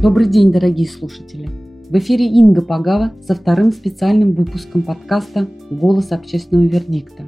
Добрый день, дорогие слушатели! В эфире Инга Пагава со вторым специальным выпуском подкаста «Голос общественного вердикта».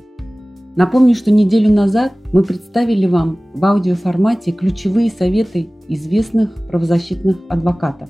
Напомню, что неделю назад мы представили вам в аудиоформате ключевые советы известных правозащитных адвокатов.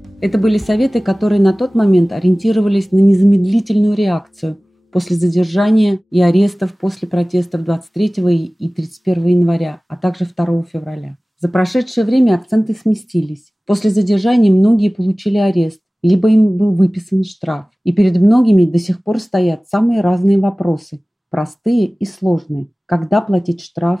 Это были советы, которые на тот момент ориентировались на незамедлительную реакцию после задержания и арестов после протестов 23 и 31 января, а также 2 февраля. За прошедшее время акценты сместились. После задержания многие получили арест, либо им был выписан штраф. И перед многими до сих пор стоят самые разные вопросы, простые и сложные. Когда платить штраф?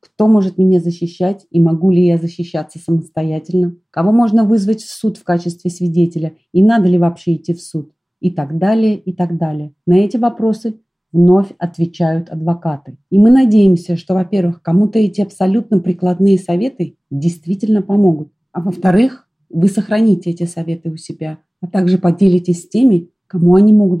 Кто может меня защищать и могу ли я защищаться самостоятельно? Кого можно вызвать в суд в качестве свидетеля и надо ли вообще идти в суд? и так далее, и так далее. На эти вопросы вновь отвечают адвокаты. И мы надеемся, что, во-первых, кому-то эти абсолютно прикладные советы действительно помогут, а во-вторых, вы сохраните эти советы у себя, а также поделитесь с теми, кому они могут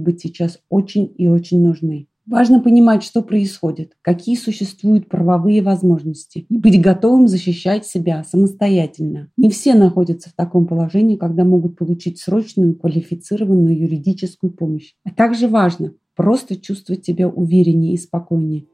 быть сейчас очень и очень нужны. Важно понимать, что происходит, какие существуют правовые возможности и быть готовым защищать себя самостоятельно. Не все находятся в таком положении, когда могут получить срочную квалифицированную юридическую помощь. А также важно просто чувствовать себя увереннее и спокойнее.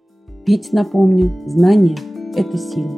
Ведь, напомню, знание – это сила.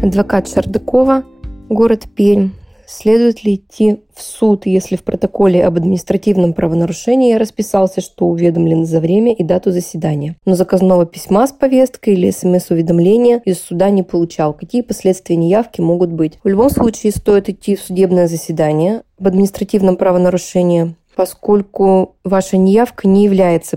Адвокат Шардакова, город Пермь, Следует ли идти в суд, если в протоколе об административном правонарушении я расписался, что уведомлен за время и дату заседания, но заказного письма с повесткой или смс-уведомления из суда не получал? Какие последствия неявки могут быть? В любом случае стоит идти в судебное заседание об административном правонарушении, поскольку ваша неявка не является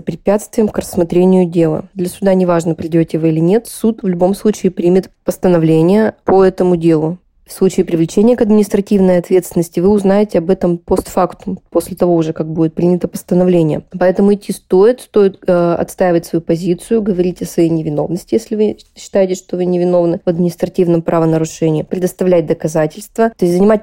препятствием к рассмотрению дела. Для суда неважно, придете вы или нет, суд в любом случае примет постановление по этому делу. В случае привлечения к административной ответственности вы узнаете об этом постфактум, после того уже, как будет принято постановление. Поэтому идти стоит, стоит э, отстаивать свою позицию, говорить о своей невиновности, если вы считаете, что вы невиновны в административном правонарушении, предоставлять доказательства, то есть занимать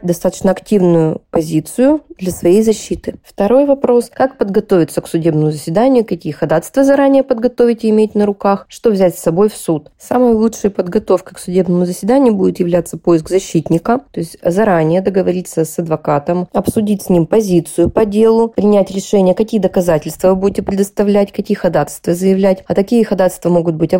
достаточно активную позицию для своей защиты. Второй вопрос. Как подготовиться к судебному заседанию, какие ходатайства заранее подготовить и иметь на руках, что взять с собой в суд. Самой лучшей подготовкой к судебному заседанию будет являться поиск защитника, то есть заранее договориться с адвокатом, обсудить с ним позицию по делу, принять решение, какие доказательства вы будете предоставлять, какие ходатайства заявлять. А такие ходатайства могут быть о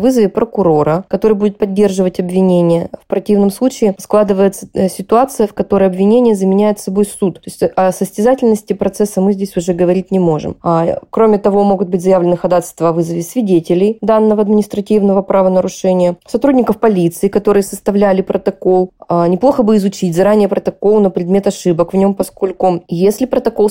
вызове прокурора, который будет поддерживать обвинение. В противном случае складывается э, ситуация, в которой обвинение заменяет собой суд. То есть о состязательности процесса мы здесь уже говорить не можем. А, кроме того, могут быть заявлены ходатайства о вызове свидетелей данного административного правонарушения, сотрудников полиции, которые составляли протокол, а, неплохо бы изучить заранее протокол на предмет ошибок в нем, поскольку если протокол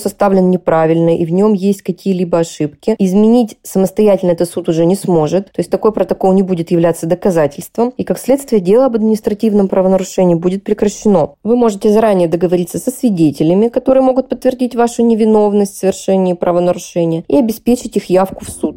составлен неправильно и в нем есть какие-либо ошибки, изменить самостоятельно этот суд уже не сможет. То есть такой протокол не будет являться доказательством, и как следствие дело об административном правонарушении будет прекращено. Вы можете заранее договориться со свидетелями, которые могут подтвердить вашу невиновность в совершении правонарушения, и обеспечить их явку в суд.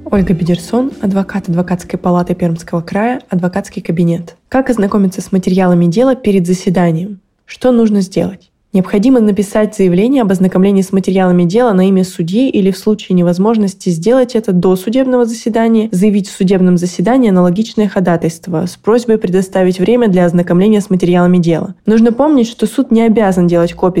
Ольга Бедерсон, адвокат адвокатской палаты Пермского края, адвокатский кабинет. Как ознакомиться с материалами дела перед заседанием? Что нужно сделать? Необходимо написать заявление об ознакомлении с материалами дела на имя судьи или в случае невозможности сделать это до судебного заседания, заявить в судебном заседании аналогичное ходатайство с просьбой предоставить время для ознакомления с материалами дела. Нужно помнить, что суд не обязан делать копии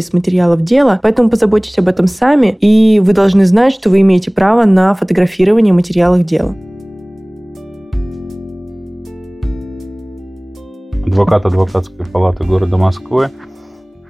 с материалов дела, поэтому позаботьтесь об этом сами, и вы должны знать, что вы имеете право на фотографирование материалов дела. Адвокат адвокатской палаты города Москвы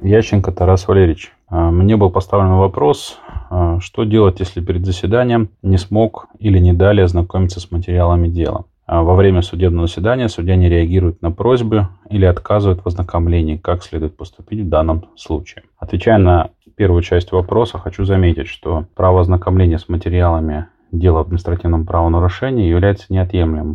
Ященко Тарас Валерьевич. А, мне был поставлен вопрос, а, что делать, если перед заседанием не смог или не дали ознакомиться с материалами дела. А, во время судебного заседания судья не реагирует на просьбы или отказывает в ознакомлении, как следует поступить в данном случае. Отвечая на первую часть вопроса, хочу заметить, что право ознакомления с материалами дело об административном правонарушении является неотъемлемым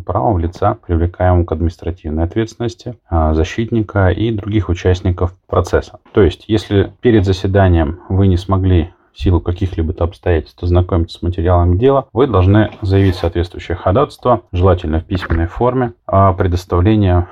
правом лица, привлекаемого к административной ответственности, а, защитника и других участников процесса. То есть, если перед заседанием вы не смогли в силу каких-либо обстоятельств ознакомиться с материалами дела, вы должны заявить соответствующее ходатайство, желательно в письменной форме, о предоставлении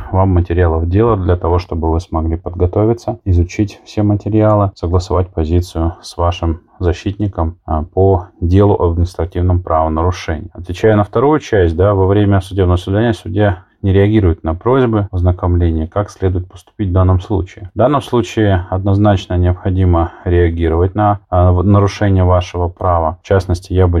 вам материалов дела для того, чтобы вы смогли подготовиться, изучить все материалы, согласовать позицию с вашим защитником а, по делу об административном правонарушении. Отвечая на вторую часть, да, во время судебного заседания судья не реагирует на просьбы ознакомления, как следует поступить в данном случае. В данном случае однозначно необходимо реагировать на а, нарушение вашего права. В частности, я бы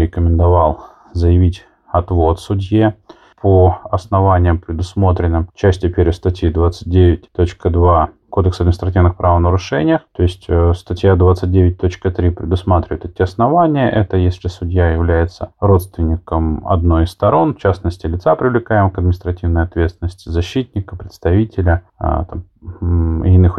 рекомендовал заявить отвод судье по основаниям, предусмотренным в части 1 статьи 29.2 Кодекса административных правонарушениях. То есть э, статья 29.3 предусматривает эти основания. Это если судья является родственником одной из сторон, в частности лица, привлекаемого к административной ответственности, защитника, представителя а, там, иных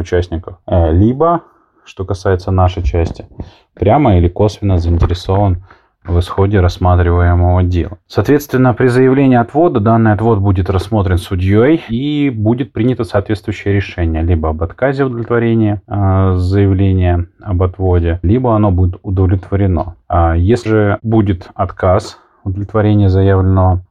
участников. Э, либо, что касается нашей части, прямо или косвенно заинтересован в исходе рассматриваемого дела. Соответственно, при заявлении отвода данный отвод будет рассмотрен судьей и будет принято соответствующее решение либо об отказе удовлетворения э, заявления об отводе, либо оно будет удовлетворено. А если же будет отказ удовлетворения заявленного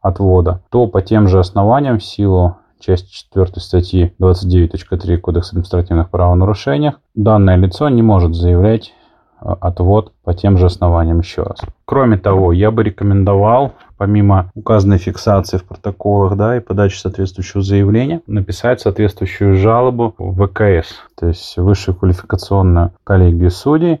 отвода, то по тем же основаниям в силу части 4 статьи 29.3 Кодекса административных правонарушений данное лицо не может заявлять отвод по тем же основаниям еще раз. Кроме того, я бы рекомендовал, помимо указанной фиксации в протоколах да, и подачи соответствующего заявления, написать соответствующую жалобу в ВКС, то есть Высшую квалификационную коллегию судей.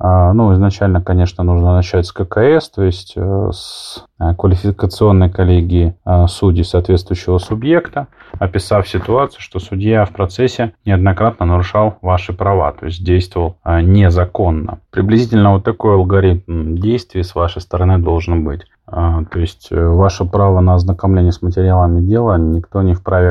А, ну, изначально, конечно, нужно начать с ККС, то есть э, с э, квалификационной коллегии судей соответствующего субъекта, описав ситуацию, что судья в процессе неоднократно нарушал ваши права, то есть действовал незаконно. Приблизительно вот такой алгоритм действий с вашей стороны должен быть. А, то есть э, ваше право на ознакомление с материалами дела никто не вправе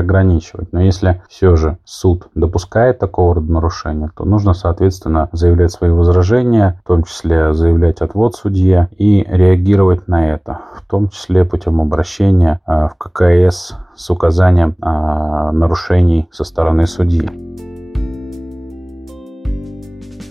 ограничивать. Но если все же суд допускает такого рода нарушения, то нужно, соответственно, заявлять свои возражения, в том числе заявлять отвод судье и реагировать на это, в том числе путем обращения а, в ККС с указанием а, нарушений со стороны судьи.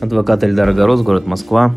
Адвокат Эльдар Огород, город Москва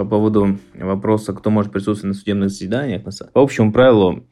по поводу вопроса, кто может присутствовать на судебных заседаниях. По общему правилу,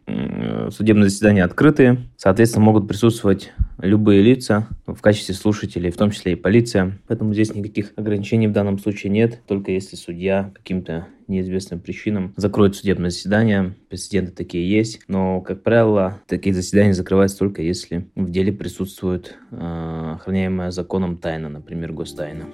судебные заседания открытые, соответственно, могут присутствовать любые лица в качестве слушателей, в том числе и полиция. Поэтому здесь никаких ограничений в данном случае нет, только если судья каким-то неизвестным причинам закроет судебное заседание. Прецеденты такие есть, но, как правило, такие заседания закрываются только если в деле присутствует э, охраняемая законом тайна, например, гостайна.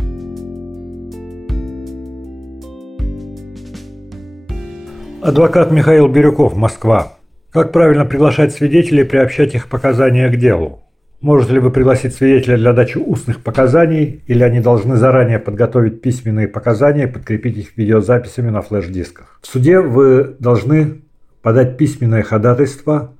Адвокат Михаил Бирюков, Москва. Как правильно приглашать свидетелей, приобщать их показания к делу? Можете ли вы пригласить свидетеля для дачи устных показаний, или они должны заранее подготовить письменные показания и подкрепить их видеозаписями на флеш-дисках? В суде вы должны подать письменное ходатайство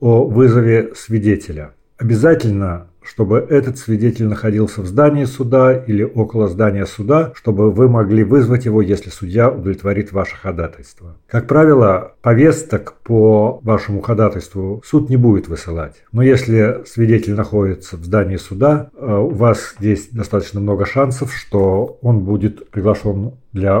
о вызове свидетеля. Обязательно чтобы этот свидетель находился в здании суда или около здания суда, чтобы вы могли вызвать его, если судья удовлетворит ваше ходатайство. Как правило, повесток по вашему ходатайству суд не будет высылать. Но если свидетель находится в здании суда, э, у вас здесь достаточно много шансов, что он будет приглашен для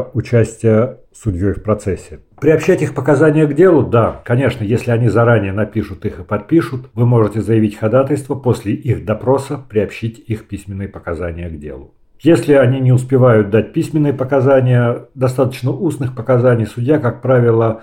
участия судьей в процессе. Приобщать их показания к делу, да, конечно, если они заранее напишут их и подпишут, вы можете заявить ходатайство после их допроса приобщить их письменные показания к делу. Если они не успевают дать письменные показания, достаточно устных показаний, судья, как правило,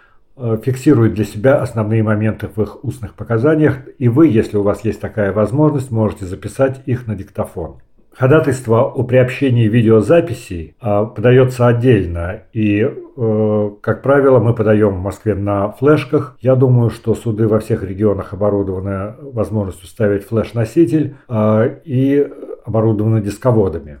э, фиксирует для себя основные моменты в их устных показаниях, и вы, если у вас есть такая возможность, можете записать их на диктофон. Ходатайство о приобщении видеозаписей а, подается отдельно, и, э, как правило, мы подаем в Москве на флешках. Я думаю, что суды во всех регионах оборудованы возможностью ставить флеш-носитель а, и оборудованы дисководами.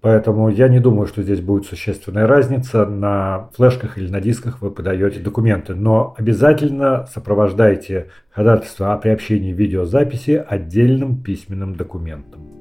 Поэтому я не думаю, что здесь будет существенная разница. На флешках или на дисках вы подаете документы, но обязательно сопровождайте ходатайство о приобщении видеозаписи отдельным письменным документом.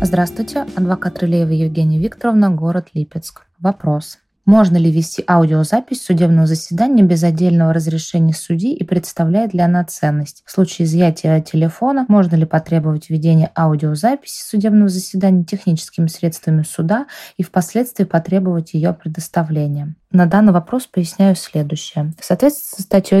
Здравствуйте, адвокат Рылеева Евгения Викторовна, город Липецк. Вопрос. Можно ли вести аудиозапись судебного заседания без отдельного разрешения судьи и представляет ли она ценность? В случае изъятия телефона можно ли потребовать введения аудиозаписи судебного заседания техническими средствами суда и впоследствии потребовать ее предоставления? На данный вопрос поясняю следующее. В соответствии со статьей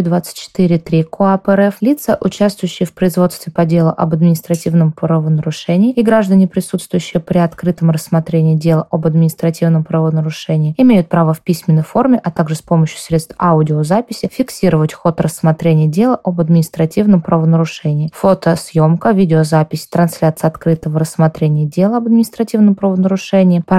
24.3 КоАП РФ лица, участвующие в производстве по делу об административном правонарушении и граждане, присутствующие при открытом рассмотрении дела об административном правонарушении, имеют право в письменной форме, а также с помощью средств аудиозаписи фиксировать ход рассмотрения дела об административном правонарушении. Фотосъемка, видеозапись, трансляция открытого рассмотрения дела об административном правонарушении по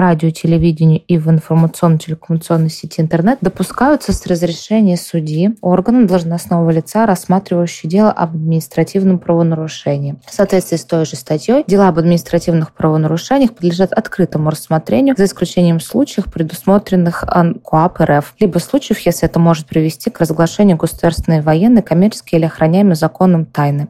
радио, телевидению и в информационно-телекоммуникационной сети интернет допускаются с разрешения судьи, органом должностного лица, рассматривающего дело об административном правонарушении. В соответствии с той же статьей, дела об административных правонарушениях подлежат открытому рассмотрению, за исключением случаев, предусмотренных КОАП РФ, либо случаев, если это может привести к разглашению государственной, военной, коммерческой или охраняемой законом тайны.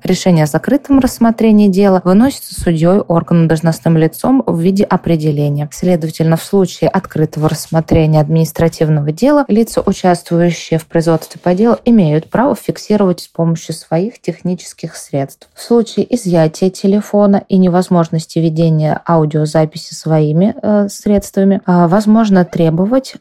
Решение о закрытом рассмотрении дела выносится судьей, органом, должностным лицом в виде определения. Следовательно, в случае открытого рассмотрения административного дела лица, участвующие в производстве по делу, имеют право фиксировать с помощью своих технических средств. В случае изъятия телефона и невозможности ведения аудиозаписи своими э, средствами, э, возможно требовать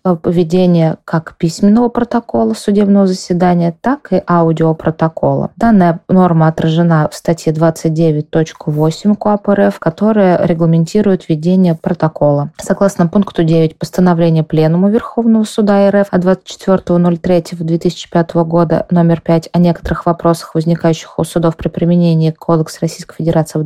э, как письменного протокола судебного заседания, так и аудиопротокола. Данная норма отражена в статье 29.8 КОАП РФ, которая регламентирует ведение протокола. Согласно пункту 9 постановления Пленума Верховного Суда РФ от 24.03.2005 года номер 5 о некоторых вопросах, возникающих у судов при применении Кодекса Российской Федерации об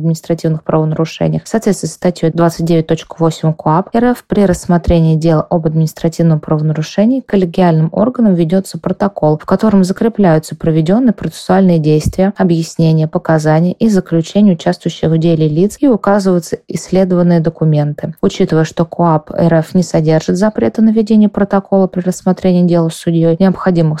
административных правонарушениях, в соответствии с статьей 29.8 КОАП РФ при рассмотрении дела об административном правонарушении коллегиальным органом ведется протокол, в котором закрепляются проведенные процессуальные действия, объяснения, показания и заключения участвующих в деле лиц и указываются исследованные документы. Учитывая, что КОАП РФ не содержит запрета на ведение протокола при рассмотрении дела судьей, в необходимых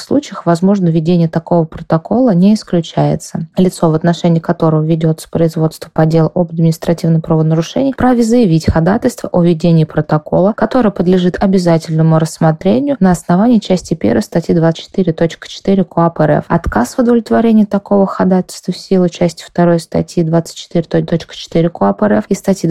случаях возможность ведения такого протокола не исключается. Лицо, в отношении которого ведется производство по делу об административном правонарушении, вправе заявить ходатайство о ведении протокола, которое подлежит обязательному рассмотрению на основании части 1 статьи 24.4 КОАП РФ. Отказ в удовлетворении такого ходатайства в силу части 2 статьи 24.4 КОАП РФ и статьи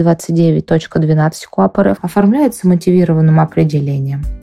29.12 КОАП РФ оформляется мотивированным определением.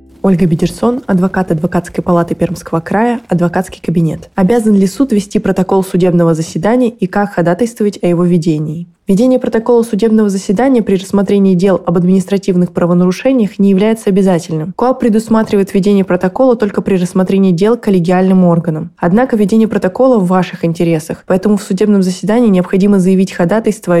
Ольга Бедерсон, адвокат адвокатской палаты Пермского края, адвокатский кабинет. Обязан ли суд вести протокол судебного заседания и как ходатайствовать о его ведении? Ведение протокола судебного заседания при рассмотрении дел об административных правонарушениях не является обязательным. КОАП предусматривает ведение протокола только при рассмотрении дел коллегиальным органом. Однако ведение протокола в ваших интересах, поэтому в судебном заседании необходимо заявить ходатайство о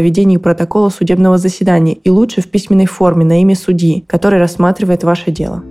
ведении протокола судебного заседания и лучше в письменной форме на имя судьи, который рассматривает ваше дело.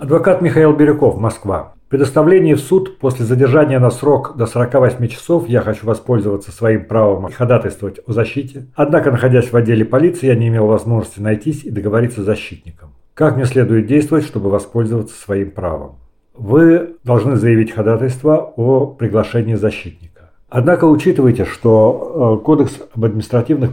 Адвокат Михаил Бирюков, Москва. Предоставление в суд после задержания на срок до 48 часов я хочу воспользоваться своим правом и ходатайствовать о защите. Однако, находясь в отделе полиции, я не имел возможности найтись и договориться с защитником. Как мне следует действовать, чтобы воспользоваться своим правом? Вы должны заявить ходатайство о приглашении защитника. Однако учитывайте, что э, Кодекс об административных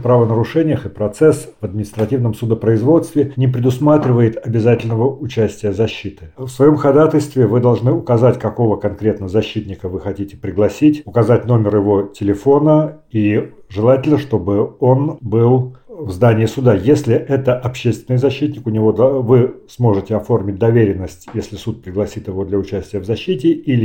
правонарушениях и процесс в административном судопроизводстве не предусматривает обязательного участия защиты. В своем ходатайстве вы должны указать, какого конкретно защитника вы хотите пригласить, указать номер его телефона и желательно, чтобы он был в здании суда. Если это общественный защитник, у него вы сможете оформить доверенность, если суд пригласит его для участия в защите, или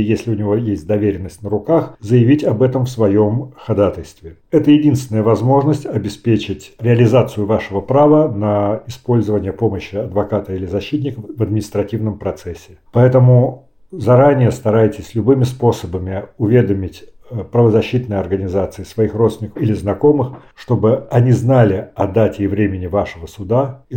если у него есть доверенность на руках, заявить об этом в своем ходатайстве. Это единственная возможность обеспечить реализацию вашего права на использование помощи адвоката или защитника в административном процессе. Поэтому заранее старайтесь любыми способами уведомить Э, правозащитной организации, своих родственников или знакомых, чтобы они знали о дате и времени вашего суда, и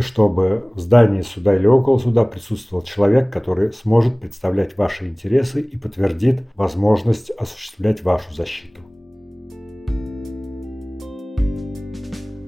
чтобы в здании суда или около суда присутствовал человек, который сможет представлять ваши интересы и подтвердит возможность осуществлять вашу защиту.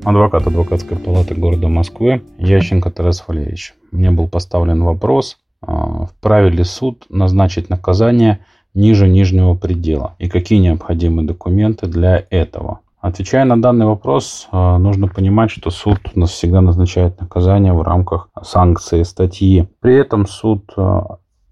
Адвокат адвокатской палаты города Москвы Ященко Тарас Валерьевич. Мне был поставлен вопрос, а, вправе ли суд назначить наказание – ниже нижнего предела и какие необходимы документы для этого. Отвечая на данный вопрос, э, нужно понимать, что суд у нас всегда назначает наказание в рамках санкции статьи. При этом суд э,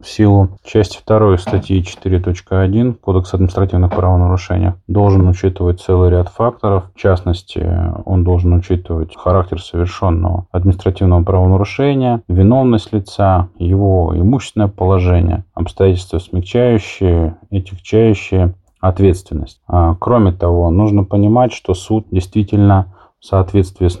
в силу части 2 статьи 4.1 Кодекса административных правонарушений должен учитывать целый ряд факторов. В частности, он должен учитывать характер совершенного административного правонарушения, виновность лица, его имущественное положение, обстоятельства смягчающие и тягчающие ответственность. А, кроме того, нужно понимать, что суд действительно в соответствии с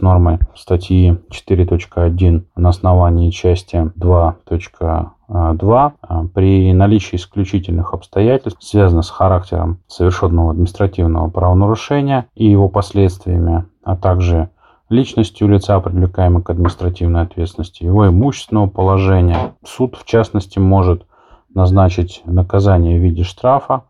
нормой статьи 4.1 на основании части 2.2 а, при наличии исключительных обстоятельств, связанных с характером совершенного административного правонарушения и его последствиями, а также личностью лица, привлекаемого к административной ответственности, его имущественного положения. Суд, в частности, может назначить наказание в виде штрафа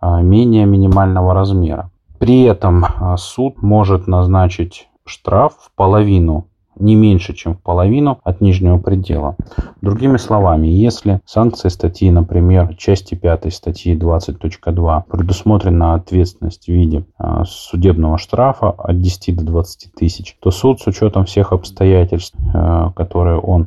а, менее минимального размера. При этом а, суд может назначить штраф в половину не меньше, чем в половину от нижнего предела. Другими словами, если санкции статьи, например, части 5 статьи 20.2 предусмотрена ответственность в виде а, судебного штрафа от 10 до 20 тысяч, то суд с учетом всех обстоятельств, а, которые он,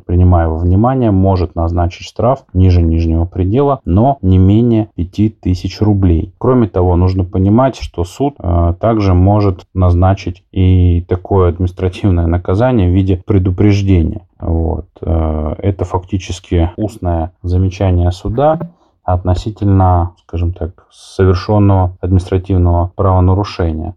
принимая во внимание, может назначить штраф ниже нижнего предела, но не менее 5 тысяч рублей. Кроме того, нужно понимать, что суд а, также может назначить и такое административное наказание в виде предупреждения. Вот. Э, это фактически устное замечание суда относительно, скажем так, совершенного административного правонарушения.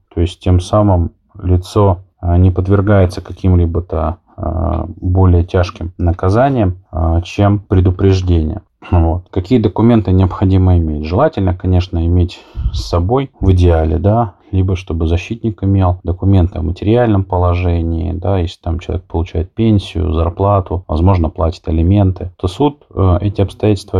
То есть тем самым лицо э, не подвергается каким-либо то э, более тяжким наказаниям, чем предупреждение. Вот. Какие документы необходимо иметь? Желательно, конечно, иметь с собой в идеале, да, либо чтобы защитник имел документы о материальном положении, да, если там человек получает пенсию, зарплату, возможно, платит алименты, то суд э, эти обстоятельства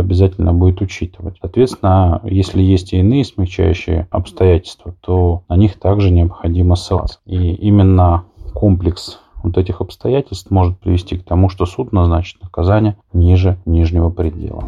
обязательно будет учитывать. Соответственно, если есть и иные смягчающие обстоятельства, то на них также необходимо ссылаться. И именно комплекс вот этих обстоятельств может привести к тому, что суд назначит наказание ниже нижнего предела.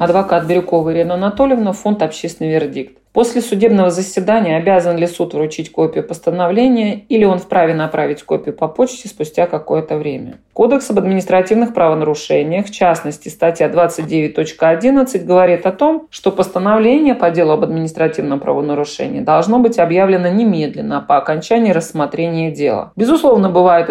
Адвокат Бирюкова Ирина Анатольевна, фонд «Общественный вердикт». После судебного заседания обязан ли суд вручить копию постановления или он вправе направить копию по почте спустя какое-то время? Кодекс об административных правонарушениях, в частности, статья 29.11, говорит о том, что постановление по делу об административном правонарушении должно быть объявлено немедленно по окончании рассмотрения дела. Безусловно, бывают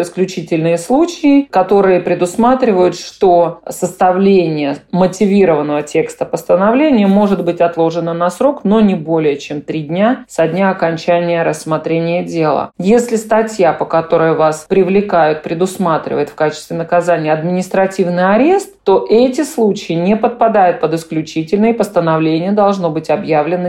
исключительные случаи, которые предусматривают, что составление мотивированного текста постановления может быть отложено на срок, но не более чем три дня со дня окончания рассмотрения дела. Если статья, по которой вас привлекают, предусматривает в качестве наказания административный арест, то эти случаи не подпадают под исключительные, постановление должно быть объявлено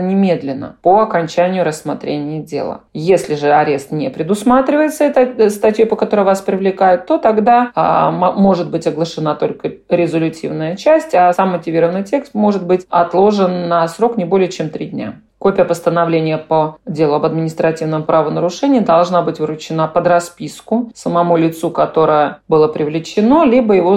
немедленно по окончанию рассмотрения дела. Если же арест не предусматривается этой статьей, по которой вас привлекают, то тогда а, может быть оглашена только резолютивная часть, а сам мотивированный текст может быть отложен на срок не более чем три дня. Копия постановления по делу об административном правонарушении должна быть вручена под расписку самому лицу, которое было привлечено, либо его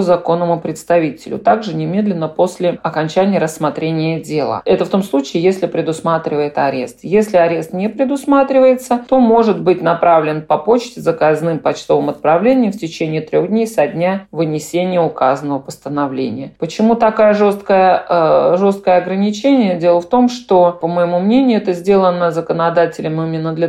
законному представителю, также немедленно после окончания рассмотрения дела. Это в том случае, если предусматривает арест. Если арест не предусматривается, то может быть направлен по почте заказным почтовым отправлением в течение трех дней со дня вынесения указанного постановления. Почему такое жесткое, э, жесткое ограничение? Дело в том, что, по моему мнению, мнению, это сделано законодателем именно для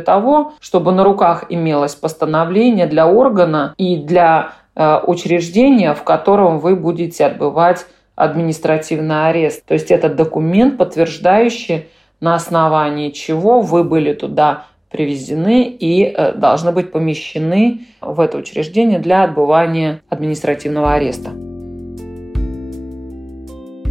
того, чтобы на руках имелось постановление для органа и для э, учреждения, в котором вы будете отбывать административный арест. То есть это документ, подтверждающий, на основании чего вы были туда привезены и э, должны быть помещены в это учреждение для отбывания административного ареста.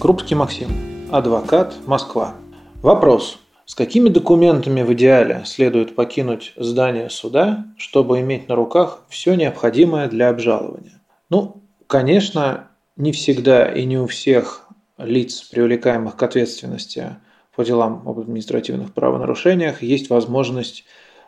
Крупский Максим, адвокат, Москва. Вопрос. С какими документами в идеале следует покинуть здание суда, чтобы иметь на руках все необходимое для обжалования? Ну, конечно, не всегда и не у всех лиц, привлекаемых к ответственности по делам об административных правонарушениях, есть возможность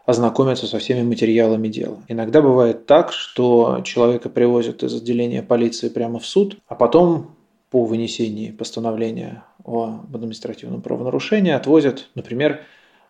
ознакомиться со всеми материалами дела. Иногда бывает так, что человека привозят из отделения полиции прямо в суд, а потом по вынесении постановления о административном правонарушении отвозят, например,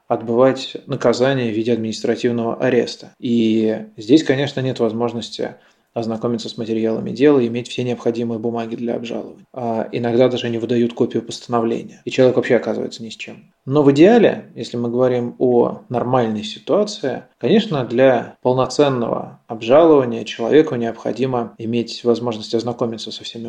отбывать наказание в виде административного ареста. И здесь, конечно, нет возможности ознакомиться с материалами дела и иметь все необходимые бумаги для обжалования. А иногда даже не выдают копию постановления, и человек вообще оказывается ни с чем. Но в идеале, если мы говорим о нормальной ситуации, конечно, для полноценного обжалования человеку необходимо иметь возможность ознакомиться со всеми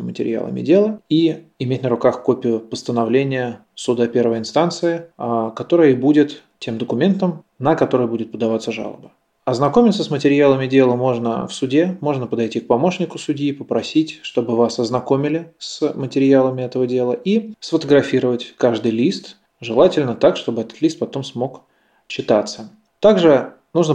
материалами дела и иметь на руках копию постановления суда первой инстанции, а, которая и будет тем документом, на который будет подаваться жалоба. Ознакомиться с материалами дела можно в суде, можно подойти к помощнику судьи, попросить, чтобы вас ознакомили с материалами этого дела и сфотографировать каждый лист, желательно так, чтобы этот лист потом смог читаться. Также нужно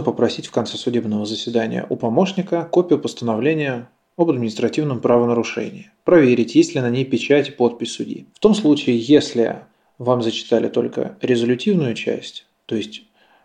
попросить в конце судебного заседания у помощника копию постановления об административном правонарушении. Проверить, есть ли на ней печать и подпись судьи. В том случае, если вам зачитали только резолютивную часть, то есть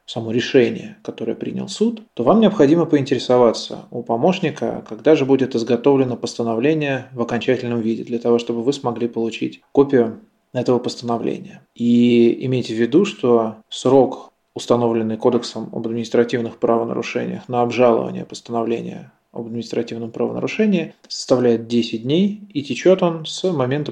само решение, которое принял суд, то вам необходимо поинтересоваться у помощника, когда же будет изготовлено постановление в окончательном виде, для того, чтобы вы смогли получить копию этого постановления. И имейте в виду, что срок, установленный Кодексом об административных правонарушениях на обжалование постановления об административном правонарушении составляет 10 дней и течет он с момента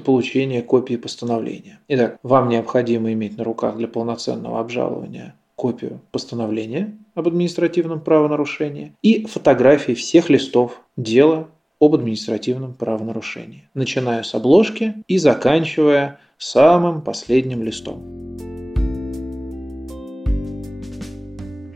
получения копии постановления. Итак, вам необходимо иметь на руках для полноценного обжалования копию постановления об административном правонарушении и фотографии всех листов дела об административном правонарушении, начиная с обложки и заканчивая самым последним листом.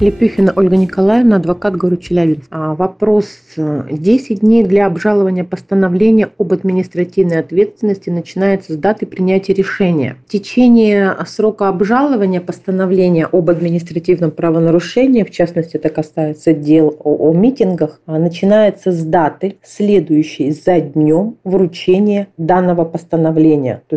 Лепюхина Ольга Николаевна, адвокат города Челябинск. А, вопрос. 10 дней для обжалования постановления об административной ответственности начинается с даты принятия решения. В течение срока обжалования постановления об административном правонарушении, в частности, это касается дел о, о митингах, а, начинается с даты, следующей за днем вручения данного постановления, то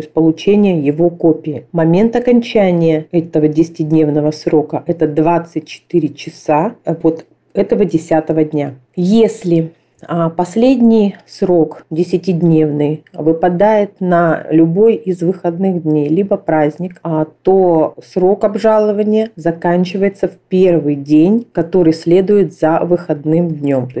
есть получения его копии. Момент окончания этого 10-дневного срока – это 24 24 часа вот этого 10 дня. Если а последний срок, 10-дневный, выпадает на любой из выходных дней, либо праздник, а то срок обжалования заканчивается в первый день, который следует за выходным днем, то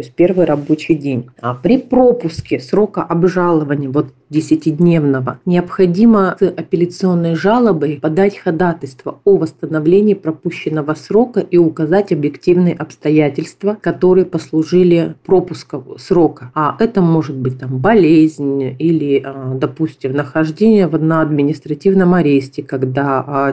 есть первый рабочий день. А при пропуске срока обжалования, вот десятидневного, необходимо с апелляционной жалобой подать ходатайство о восстановлении пропущенного срока и указать объективные обстоятельства, которые послужили пропуском срока. А это может быть там болезнь или, а, допустим, нахождение на административном аресте, когда а,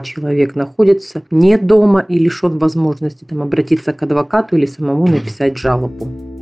человек находится не дома и лишен возможности там, обратиться к адвокату или самому написать жалобу.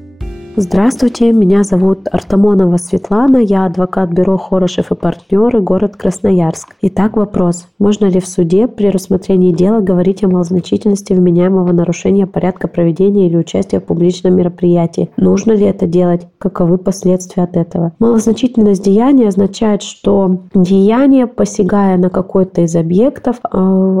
Здравствуйте, меня зовут Артамонова Светлана, я адвокат бюро Хорошев и партнеры, город Красноярск. Итак, вопрос. Можно ли в суде при рассмотрении дела говорить о малозначительности вменяемого нарушения порядка проведения или участия в публичном мероприятии? Нужно ли это делать? Каковы последствия от этого? Малозначительность деяния означает, что деяние, посягая на какой-то из объектов э,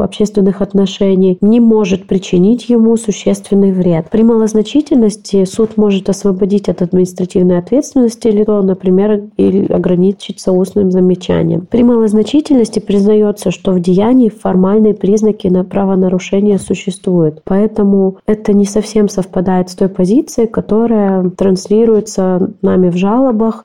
общественных отношений, не может причинить ему существенный вред. При малозначительности суд может освободить освободить от административной ответственности или, например, или ограничиться устным замечанием. При малозначительности признается, что в деянии формальные признаки на правонарушения существуют. Поэтому это не совсем совпадает с той позицией, которая транслируется нами в жалобах,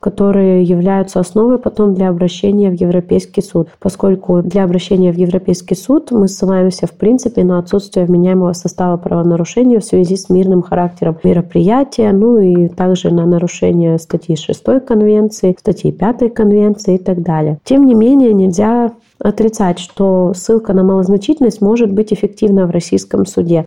которые являются основой потом для обращения в Европейский суд. Поскольку для обращения в Европейский суд мы ссылаемся в принципе на отсутствие вменяемого состава правонарушения в связи с мирным характером мероприятия, ну и также на нарушение статьи 6 Конвенции, статьи 5 Конвенции и так далее. Тем не менее, нельзя отрицать, что ссылка на малозначительность может быть эффективна в российском суде.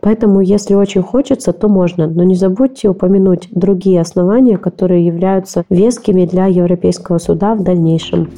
Поэтому, если очень хочется, то можно. Но не забудьте упомянуть другие основания, которые являются вескими для Европейского суда в дальнейшем.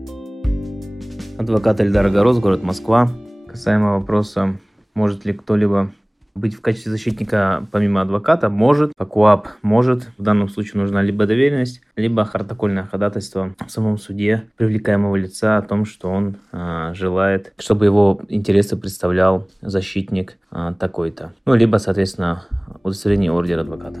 Адвокат Эльдар Горос, город Москва. Касаемо вопроса, может ли кто-либо быть в качестве защитника помимо адвоката может, по может. В данном случае нужна либо доверенность, либо протокольное ходатайство в самом суде привлекаемого лица о том, что он э, желает, чтобы его интересы представлял защитник э, такой-то. Ну, либо, соответственно, удостоверение ордера адвоката.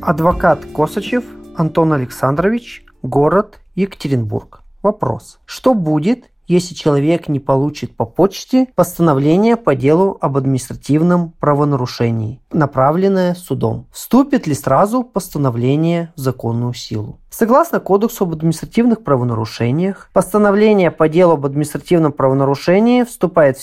Адвокат Косачев Антон Александрович, город Екатеринбург. Вопрос. Что будет, если человек не получит по почте постановление по делу об административном правонарушении, направленное судом? Вступит ли сразу постановление в законную силу? Согласно Кодексу об административных правонарушениях, постановление по делу об административном правонарушении вступает в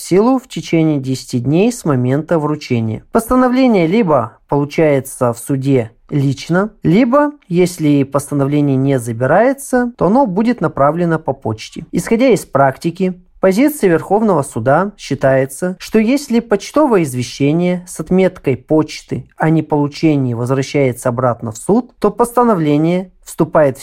силу в течение 10 дней с момента вручения. Постановление либо получается в суде лично, либо, если постановление не забирается, то оно будет направлено по почте. Исходя из практики, Позиция Верховного суда считается, что если почтовое извещение с отметкой почты о неполучении возвращается обратно в суд, то постановление вступает в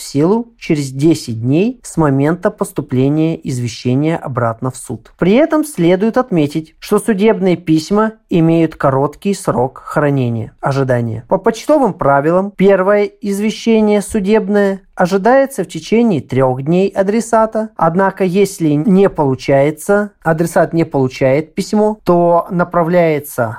силу через 10 дней с момента поступления извещения обратно в суд. При этом следует отметить, что судебные письма имеют короткий срок хранения, ожидания. По почтовым правилам первое извещение судебное ожидается в течение трех дней адресата. Однако, если не получается, адресат не получает письмо, то направляется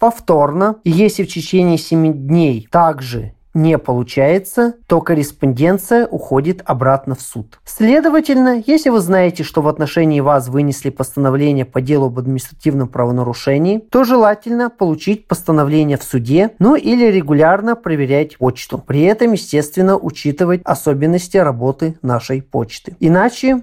повторно. Если в течение 7 дней также не получается, то корреспонденция уходит обратно в суд. Следовательно, если вы знаете, что в отношении вас вынесли постановление по делу об административном правонарушении, то желательно получить постановление в суде, ну или регулярно проверять почту. При этом, естественно, учитывать особенности работы нашей почты. Иначе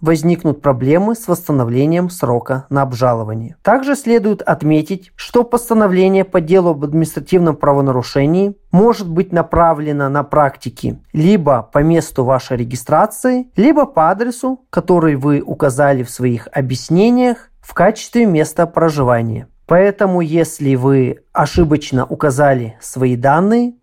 возникнут проблемы с восстановлением срока на обжалование. Также следует отметить, что постановление по делу об административном правонарушении может быть направлена на практике либо по месту вашей регистрации, либо по адресу, который вы указали в своих объяснениях в качестве места проживания. Поэтому, если вы ошибочно указали свои данные,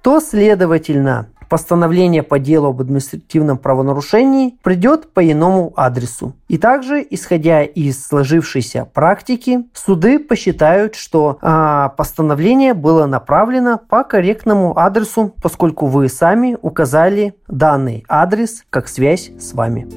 то, следовательно, постановление по делу об административном правонарушении придет по иному адресу. И также, исходя из сложившейся практики, суды посчитают, что а, постановление было направлено по корректному адресу, поскольку вы сами указали данный адрес как связь с вами.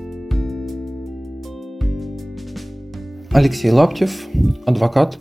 Алексей Лаптев, адвокат,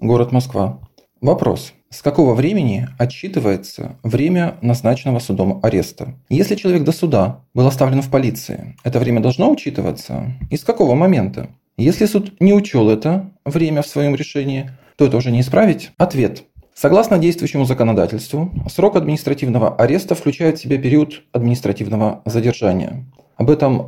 город Москва. Вопрос. С какого времени отсчитывается время назначенного судом ареста? Если человек до суда был оставлен в полиции, это время должно учитываться? И с какого момента? Если суд не учел это время в своем решении, то это уже не исправить? Ответ. Согласно действующему законодательству, срок административного ареста включает в себя период административного задержания. Об этом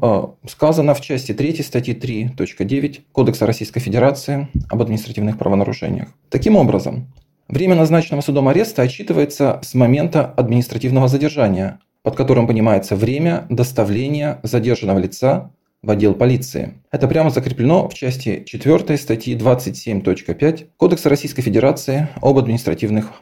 э, сказано в части 3 статьи 3.9 Кодекса Российской Федерации об административных правонарушениях. Таким образом, Время назначенного судом ареста отчитывается с момента административного задержания, под которым понимается время доставления задержанного лица в отдел полиции. Это прямо закреплено в части 4 статьи 27.5 Кодекса Российской Федерации об административных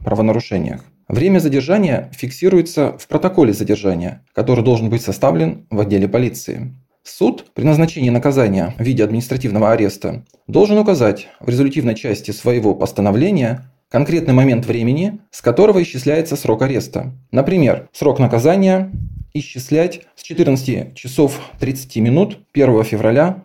правонарушениях. Время задержания фиксируется в протоколе задержания, который должен быть составлен в отделе полиции. Суд при назначении наказания в виде административного ареста должен указать в резолютивной части своего постановления конкретный момент времени, с которого исчисляется срок ареста. Например, срок наказания исчислять с 14 часов 30 минут 1 февраля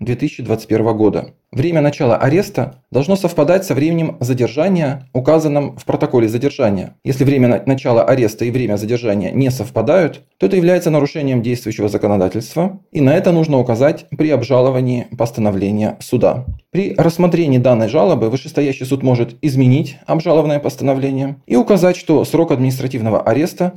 2021 года. Время начала ареста должно совпадать со временем задержания, указанным в протоколе задержания. Если время начала ареста и время задержания не совпадают, то это является нарушением действующего законодательства, и на это нужно указать при обжаловании постановления суда. При рассмотрении данной жалобы вышестоящий суд может изменить обжалованное постановление и указать, что срок административного ареста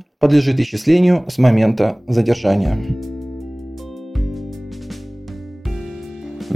подлежит исчислению с момента задержания.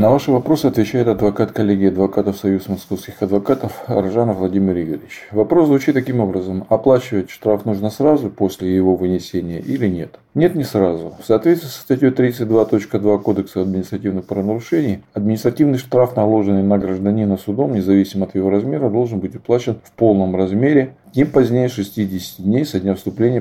На ваши вопросы отвечает адвокат коллегии адвокатов Союз московских адвокатов Аржанов Владимир Юрьевич. Вопрос звучит таким образом. Оплачивать штраф нужно сразу после его вынесения или нет? Нет, не сразу. В соответствии со статьей 32.2 Кодекса административных правонарушений, административный штраф, наложенный на гражданина судом, независимо от его размера, должен быть уплачен в полном размере не позднее 60 дней со дня вступления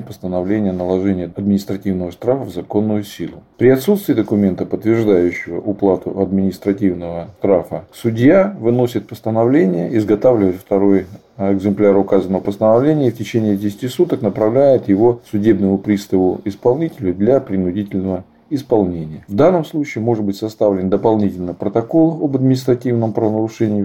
постановления о наложении административного штрафа в законную силу. При отсутствии документа, подтверждающего уплату административного штрафа, судья выносит постановление, изготавливает второй экземпляр указанного постановления и в течение 10 суток направляет его судебному приставу-исполнителю для принудительного исполнения. В данном случае может быть составлен дополнительно протокол об административном правонарушении,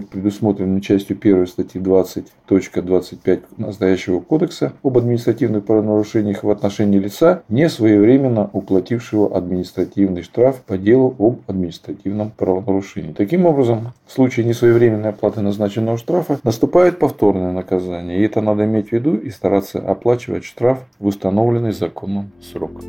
предусмотренном частью 1 статьи 20.25 настоящего кодекса об административных правонарушениях в отношении лица, не своевременно уплатившего административный штраф по делу об административном правонарушении. Таким образом, в случае несвоевременной оплаты назначенного штрафа наступает повторное наказание, и это надо иметь в виду и стараться оплачивать штраф в установленный законом срок.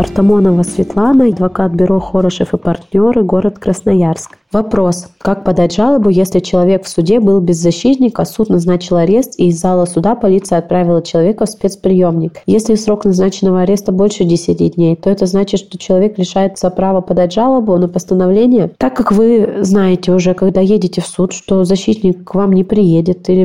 Артамонова Светлана, адвокат бюро Хорошев и партнеры, город Красноярск. Вопрос. Как подать жалобу, если человек в суде был беззащитник, а суд назначил арест, и из зала суда полиция отправила человека в спецприемник? Если срок назначенного ареста больше 10 дней, то это значит, что человек лишается права подать жалобу на постановление? Так как вы знаете уже, когда едете в суд, что защитник к вам не приедет или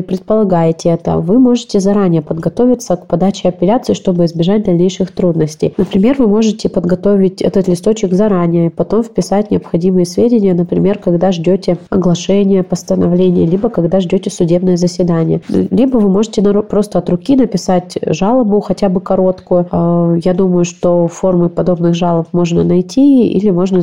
предполагаете это, вы можете заранее подготовиться к подаче апелляции, чтобы избежать дальнейших трудностей. Например, вы можете подготовить этот листочек заранее, потом вписать необходимые сведения, например, например, когда ждете оглашения постановления, либо когда ждете судебное заседание. Либо вы можете просто от руки написать жалобу, хотя бы короткую. А, я думаю, что формы подобных жалоб можно найти или можно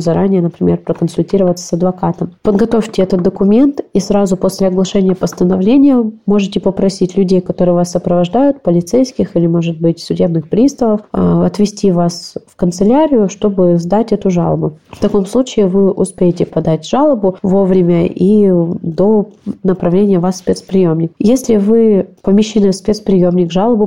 заранее, например, проконсультироваться с адвокатом. Подготовьте этот документ и сразу после оглашения постановления можете попросить людей, которые вас сопровождают, полицейских или, может быть, судебных приставов, а, отвести вас в канцелярию, чтобы сдать эту жалобу. В таком случае вы успеете подать жалобу жалобу вовремя и до направления вас в спецприемник. Если вы помещены в спецприемник, жалобу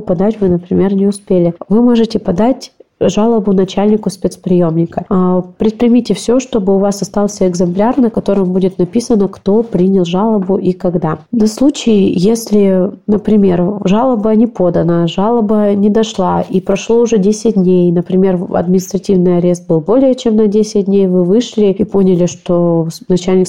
подать вы, например, не успели, вы можете подать жалобу начальнику спецприемника. А, предпримите все, чтобы у вас остался экземпляр, на котором будет написано, кто принял жалобу и когда. На случай, если, например, жалоба не подана, жалоба не дошла и прошло уже 10 дней, например, административный арест был более чем на 10 дней, вы вышли и поняли, что начальник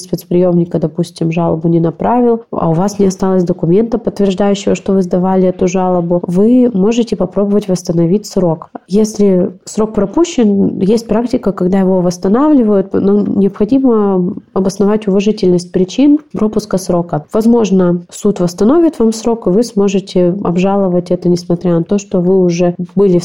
спецприемника, допустим, жалобу не направил, а у вас не осталось документа, подтверждающего, что вы сдавали эту жалобу, вы можете попробовать восстановить срок. Если срок пропущен, есть практика, когда его восстанавливают, но необходимо обосновать уважительность причин пропуска срока. Возможно, суд восстановит вам срок, и вы сможете обжаловать это, несмотря на то, что вы уже были в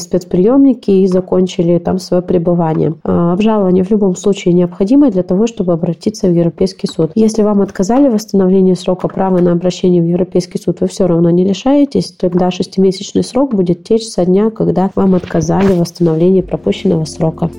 спецприемнике и закончили там свое пребывание. А, обжалование в любом случае необходимо для того, чтобы обратиться в Европейский суд. Если вам отказали в восстановлении срока права на обращение в Европейский суд, вы все равно не лишаетесь, тогда шестимесячный срок будет течь со дня, когда вам отказали в восстановлении восстановлении пропущенного срока.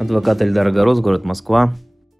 Адвокат Эльдар Город, город Москва.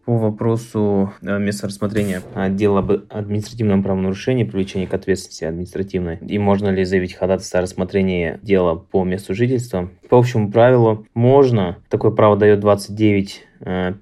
По вопросу э, места рассмотрения дела об административном правонарушении, привлечении к ответственности административной, и можно ли заявить ходатайство о рассмотрении дела по месту жительства. По общему правилу можно, такое право дает 29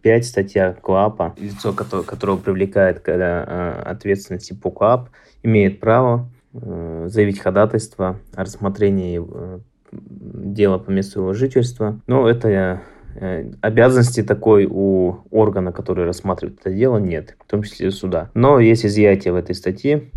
5 статья КОАПа. Лицо, которого привлекает к э, ответственности по КОАП, имеет право Э, заявить ходатайство о рассмотрении э, дела по месту его жительства. Но это э, обязанности такой у органа, который рассматривает это дело, нет, в том числе суда. Но есть изъятие в этой статье.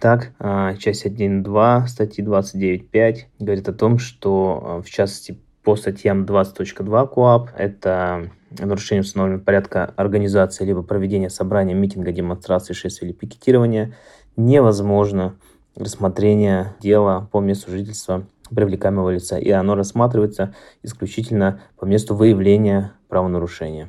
Так, часть 1.2 статьи 29.5 говорит о том, что в частности по статьям 20.2 КОАП это нарушение установленного порядка организации либо проведения собрания, митинга, демонстрации, шествия или пикетирования невозможно рассмотрения дела по месту жительства привлекаемого лица, и оно рассматривается исключительно по месту выявления правонарушения.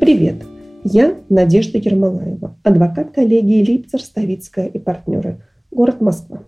Привет! Я Надежда Ермолаева, адвокат коллегии Липцер, Ставицкая и партнеры, город Москва.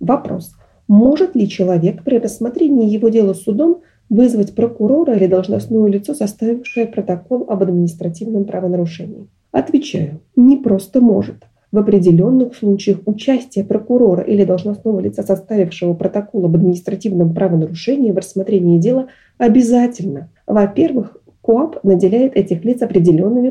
Вопрос. Может ли человек при рассмотрении его дела судом вызвать прокурора или должностное лицо, составившее протокол об административном правонарушении? Отвечаю, не просто может. В определенных случаях участие прокурора или должностного лица, составившего протокол об административном правонарушении в рассмотрении дела, обязательно. Во-первых, КОАП наделяет этих лиц определенными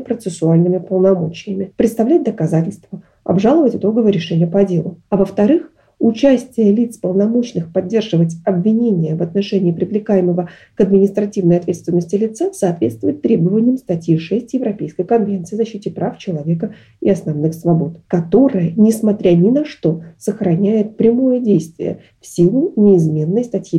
процессуальными полномочиями, представлять доказательства, обжаловать итоговое решение по делу. А во-вторых, Участие лиц полномочных поддерживать обвинение в отношении привлекаемого к административной ответственности лица соответствует требованиям статьи 6 Европейской конвенции о защите прав человека и основных свобод, которая, несмотря ни на что, сохраняет прямое действие в силу неизменной статьи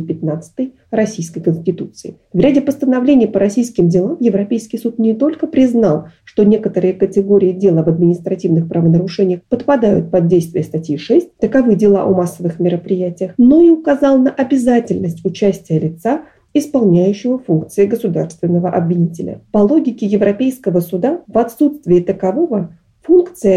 15 Российской Конституции. В ряде постановлений по российским делам Европейский суд не только признал, что некоторые категории дел об административных правонарушениях подпадают под действие статьи 6, таковы дела о массовых мероприятиях, но и указал на обязательность участия лица исполняющего функции государственного обвинителя. По логике Европейского суда, в отсутствии такового функции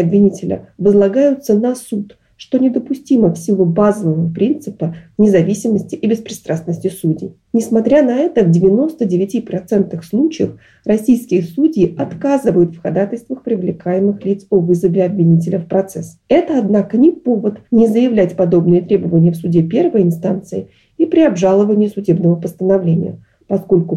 обвинителя возлагаются на суд – что недопустимо в силу базового принципа независимости и беспристрастности судей. Несмотря на это, в 99% случаев российские судьи отказывают в ходатайствах привлекаемых лиц о вызове обвинителя в процесс. Это, однако, не повод не заявлять подобные требования в суде первой инстанции и при обжаловании судебного постановления, поскольку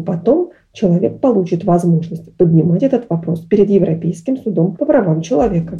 потом человек получит возможность поднимать этот вопрос перед Европейским судом по правам человека.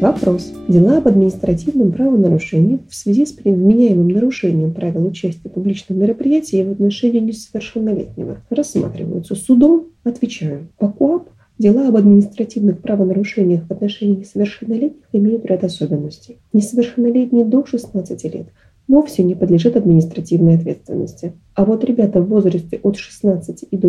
Вопрос. Дела об административном правонарушении в связи с применяемым нарушением правил участия в публичном мероприятии в отношении несовершеннолетнего рассматриваются судом? Отвечаю. По КОАП Дела об административных правонарушениях в отношении несовершеннолетних имеют ряд особенностей. Несовершеннолетние до 16 лет вовсе не подлежит административной ответственности. А вот ребята в возрасте от 16 и до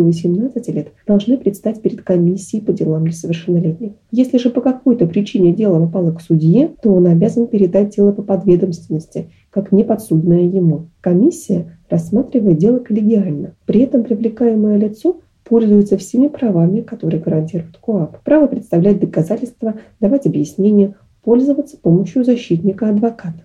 18 лет должны предстать перед комиссией по делам несовершеннолетних. Если же по какой-то причине дело попало к судье, то он обязан передать дело по подведомственности, как неподсудное ему. Комиссия рассматривает дело коллегиально. При этом привлекаемое лицо пользуется всеми правами, которые гарантирует КОАП. Право представлять доказательства, давать объяснения, пользоваться помощью защитника-адвоката.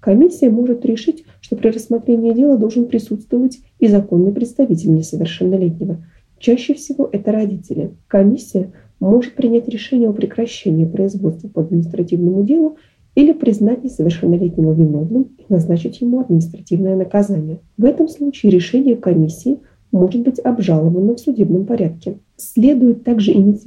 Комиссия может решить, что при рассмотрении дела должен присутствовать и законный представитель несовершеннолетнего. Чаще всего это родители. Комиссия может принять решение о прекращении производства по административному делу или признать несовершеннолетнего виновным и назначить ему административное наказание. В этом случае решение комиссии может быть обжаловано в судебном порядке. Следует также иметь в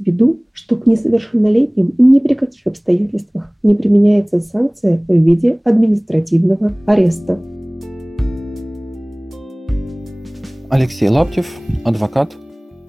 виду, что к несовершеннолетним ни при каких обстоятельствах не применяется санкция в виде административного ареста. Алексей Лаптев, адвокат,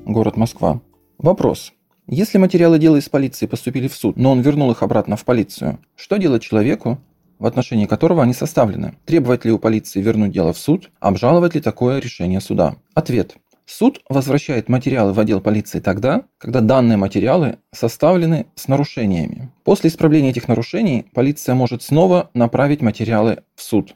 город Москва. Вопрос. Если материалы дела из полиции поступили в суд, но он вернул их обратно в полицию, что делать человеку, в отношении которого они составлены? Требовать ли у полиции вернуть дело в суд? Обжаловать ли такое решение суда? Ответ. Суд возвращает материалы в отдел полиции тогда, когда данные материалы составлены с нарушениями. После исправления этих нарушений полиция может снова направить материалы в суд.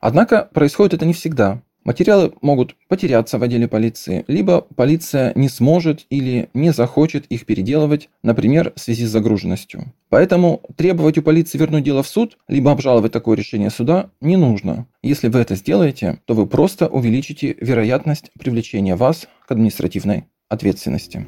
Однако происходит это не всегда. Материалы могут потеряться в отделе полиции, либо полиция не сможет или не захочет их переделывать, например, в связи с загруженностью. Поэтому требовать у полиции вернуть дело в суд, либо обжаловать такое решение суда не нужно. Если вы это сделаете, то вы просто увеличите вероятность привлечения вас к административной ответственности.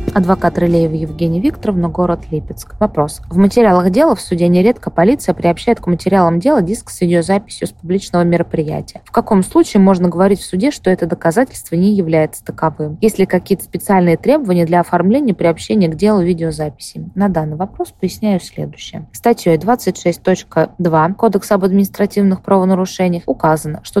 Адвокат Рылеева Евгения Викторовна, город Липецк. Вопрос. В материалах дела в суде нередко полиция приобщает к материалам дела диск с видеозаписью с публичного мероприятия. В каком случае можно говорить в суде, что это доказательство не является таковым? Есть ли какие-то специальные требования для оформления приобщения к делу видеозаписи? На данный вопрос поясняю следующее. Статьей 26.2 Кодекса об административных правонарушениях указано, что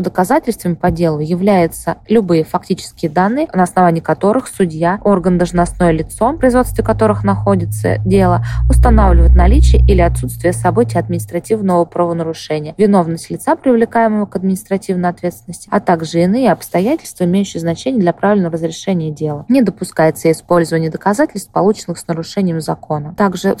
доказательствами по делу являются любые фактические данные, на основании которых судья, орган должностное лицо лицом, в производстве которых находится дело, устанавливают наличие или отсутствие событий административного правонарушения, виновность лица, привлекаемого к административной ответственности, а также иные обстоятельства, имеющие значение для правильного разрешения дела. Не допускается использование доказательств, полученных с нарушением закона. Также в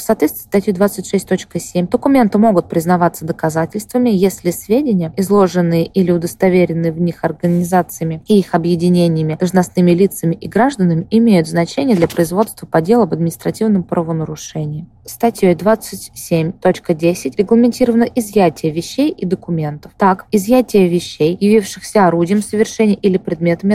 соответствии с статьей 26.7 документы могут признаваться доказательствами, если сведения, изложенные или удостоверенные в них организациями и их объединениями, должностными лицами и гражданами, имеют значение для производства производства по делу об административном правонарушении. Статьей 27.10 регламентировано изъятие вещей и документов. Так, изъятие вещей, явившихся орудием совершения или предметами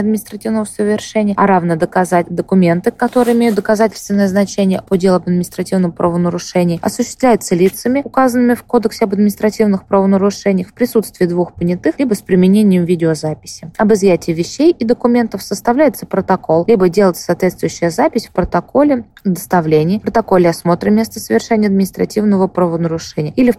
административного совершения, а равно доказать документы, которые имеют доказательственное значение по делу об административном правонарушении, осуществляется лицами, указанными в Кодексе об административных правонарушениях в присутствии двух понятых, либо с применением видеозаписи. Об изъятии вещей и документов составляется протокол, либо делается соответствующая запись в протоколе доставления, протоколе осмотра места совершения административного правонарушения или в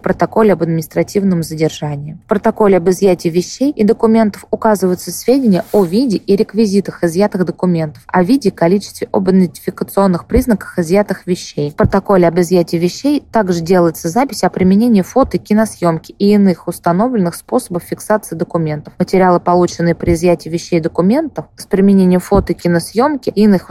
протоколе об административном задержании. В протоколе об изъятии вещей и документов указываются сведения о виде и реквизитах изъятых документов, о виде и количестве об идентификационных признаках изъятых вещей. В протоколе об изъятии вещей также делается запись о применении фото, киносъемки и иных установленных способов фиксации документов. Материалы, полученные при изъятии вещей и документов с применением фото, киносъемки и иных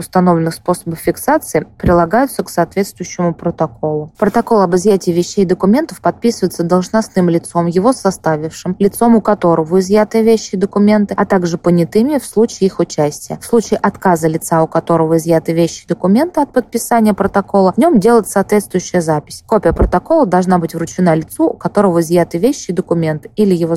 установленных способов фиксации прилагаются к соответствующему протоколу. Протокол об изъятии вещей и документов подписывается должностным лицом, его составившим, лицом у которого изъяты вещи и документы, а также понятыми в случае их участия. В случае отказа лица, у которого изъяты вещи и документы от подписания протокола, в нем делается соответствующая запись. Копия протокола должна быть вручена лицу, у которого изъяты вещи и документы, или его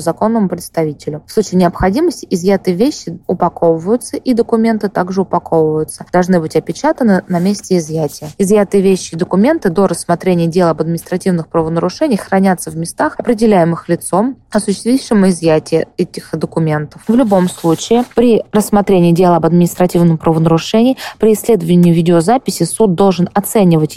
законному представителю. В случае необходимости изъятые вещи упаковываются и документы также упаковываются. Должны быть опечатаны на месте изъятия. Изъятые вещи и документы до рассмотрения дела об административных правонарушениях хранятся в местах, определяемых лицом, осуществившим изъятие этих документов. В любом случае, при рассмотрении дела об административном правонарушении, при исследовании видеозаписи суд должен оценивать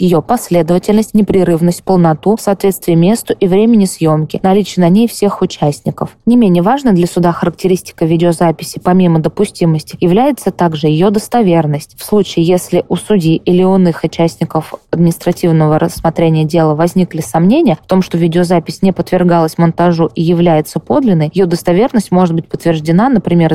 ее последовательность, непрерывность, полноту, соответствие месту и времени съемки, наличие на ней всех участников. Не менее важной для суда характеристика видеозаписи, помимо допустимости, является также ее достоверность. В случае, если у судьи или у иных участников административного рассмотрения дела возникли сомнения в том, что видеозапись не подвергалась монтажу и является подлинной, ее достоверность может быть подтверждена, например,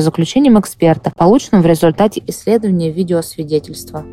заключением эксперта, полученным в результате исследования видеосвидетельства.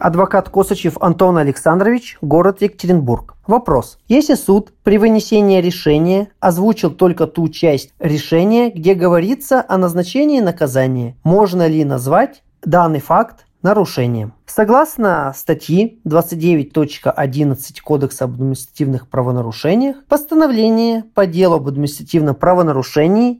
Адвокат Косачев Антон Александрович, город Екатеринбург. Вопрос. Если суд при вынесении решения озвучил только ту часть решения, где говорится о назначении наказания, можно ли назвать данный факт нарушением? Согласно статьи 29.11 Кодекса об административных правонарушениях, постановление по делу об административном правонарушении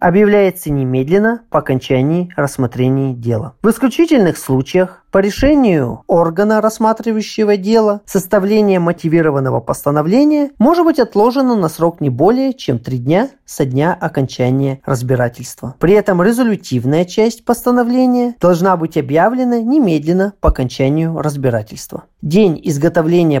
объявляется немедленно по окончании рассмотрения дела. В исключительных случаях по решению органа, рассматривающего дело, составление мотивированного постановления может быть отложено на срок не более чем три дня со дня окончания разбирательства. При этом резолютивная часть постановления должна быть объявлена немедленно по окончанию разбирательства. День изготовления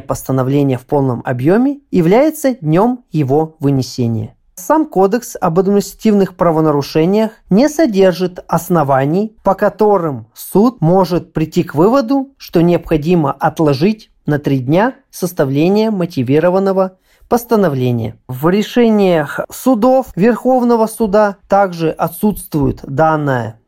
постановления в полном объеме является днем его вынесения. Сам Кодекс об административных правонарушениях не содержит оснований, по которым суд может прийти к выводу, что необходимо отложить на три дня составление мотивированного постановления. В решениях судов Верховного суда также отсутствует данное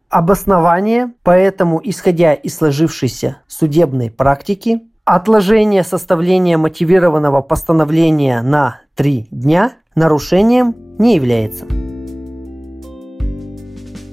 обоснование, поэтому, исходя из сложившейся судебной практики, отложение составления мотивированного постановления на три дня нарушением не является.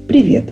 Привет,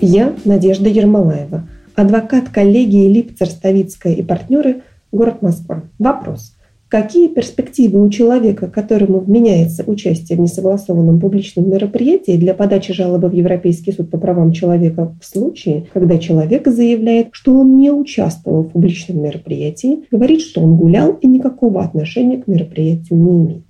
я Надежда Ермолаева, адвокат коллегии Липцер, Ставицкая и партнеры, город Москва. Вопрос. Какие перспективы у человека, которому вменяется участие в несогласованном публичном мероприятии для подачи жалобы в Европейский суд по правам человека в случае, когда человек заявляет, что он не участвовал в публичном мероприятии, говорит, что он гулял и никакого отношения к мероприятию не имеет?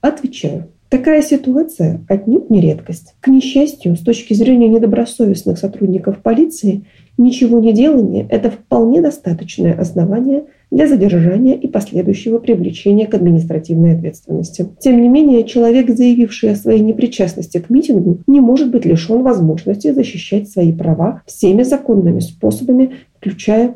Отвечаю. Такая ситуация отнюдь не редкость. К несчастью, с точки зрения недобросовестных сотрудников полиции, ничего не делание – это вполне достаточное основание – для задержания и последующего привлечения к административной ответственности. Тем не менее, человек, заявивший о своей непричастности к митингу, не может быть лишен возможности защищать свои права всеми законными способами, включая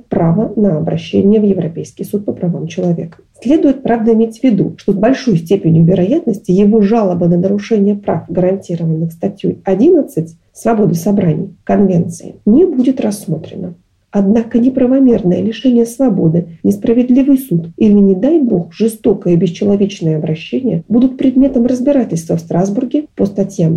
право на обращение в Европейский суд по правам человека. Следует, правда, иметь в виду, что с большой степенью вероятности его жалоба на нарушение прав, гарантированных статьей 11 свободы собраний Конвенции, не будет рассмотрена. Однако неправомерное лишение свободы, несправедливый суд или, не дай бог, жестокое и бесчеловечное обращение будут предметом разбирательства в Страсбурге по статьям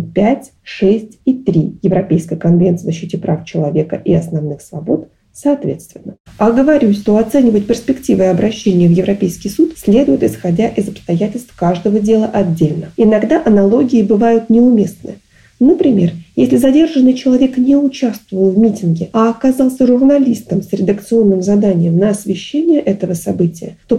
5, 6 и 3 Европейской конвенции о защите прав человека и основных свобод соответственно. Оговорюсь, что оценивать перспективы обращения в Европейский суд следует исходя из обстоятельств каждого дела отдельно. Иногда аналогии бывают неуместны. Например, если задержанный человек не участвовал в митинге, а оказался журналистом с редакционным заданием на освещение этого события, то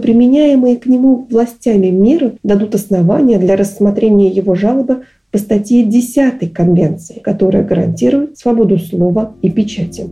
применяемые к нему властями меры дадут основания для рассмотрения его жалобы по статье 10 Конвенции, которая гарантирует свободу слова и печати.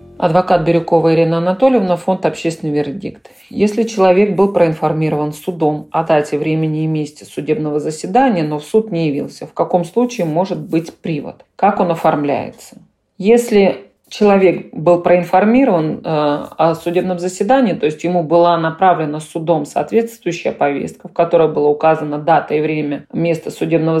Адвокат Бирюкова Ирина Анатольевна, фонд «Общественный вердикт». Если человек был проинформирован судом о дате, времени и месте судебного заседания, но в суд не явился, в каком случае может быть привод? Как он оформляется? Если человек был проинформирован э, о судебном заседании, то есть ему была направлена судом соответствующая повестка, в которой была указана дата и время, место судебного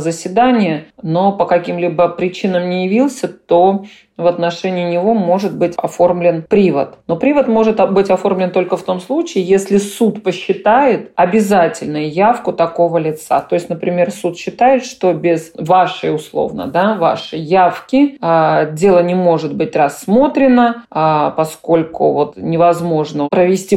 заседания, но по каким-либо причинам не явился, то в отношении него может быть оформлен привод. Но привод может быть оформлен только в том случае, если суд посчитает обязательной явку такого лица. То есть, например, суд считает, что без вашей условно, да, вашей явки э, дело не может быть рассмотрено, э, поскольку вот невозможно провести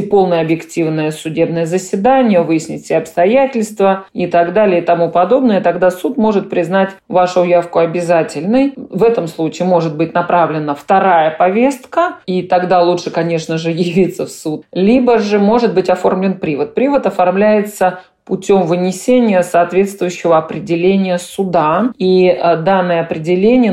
полное объективное судебное заседание, выяснить все обстоятельства и так далее и тому подобное. Тогда суд может признать вашу явку обязательной. В этом случае может быть направлен направлена вторая повестка, и тогда лучше, конечно же, явиться в суд. Либо же может быть оформлен привод. Привод оформляется путем вынесения соответствующего определения суда. И э, данное определение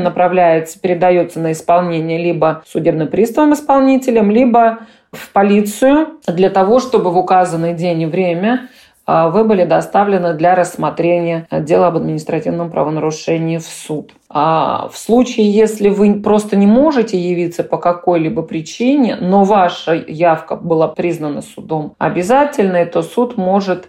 направляется, передается на исполнение либо судебным приставом исполнителем, либо в полицию для того, чтобы в указанный день и время а, вы были доставлены для рассмотрения дела об административном правонарушении в суд. А в случае, если вы просто не можете явиться по какой-либо причине, но ваша явка была признана судом обязательной, то суд может,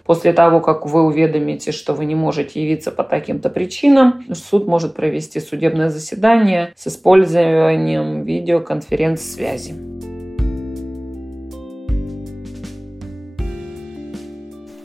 после того, как вы уведомите, что вы не можете явиться по таким-то причинам, суд может провести судебное заседание с использованием видеоконференц-связи.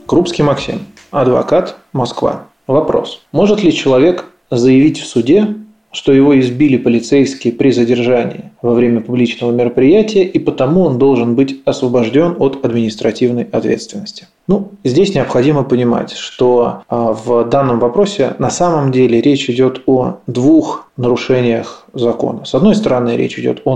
Крупский Максим, адвокат, Москва. Вопрос. Может ли человек заявить в суде, что его избили полицейские при задержании во время публичного мероприятия, и потому он должен быть освобожден от административной ответственности? Ну, здесь необходимо понимать, что а, в данном вопросе на самом деле речь идет о двух нарушениях закона. С одной стороны, речь идет о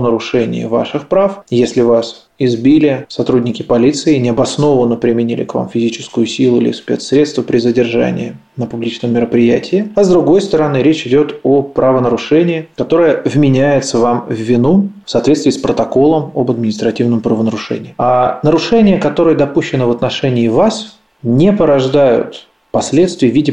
нарушении ваших прав, если вас избили сотрудники полиции, необоснованно применили к вам физическую силу или спецсредства при задержании на публичном мероприятии. А с другой стороны, речь идет о правонарушении, которое вменяется вам в вину в соответствии с протоколом об административном правонарушении. А нарушения, которые допущены в отношении вас, не порождают последствий в виде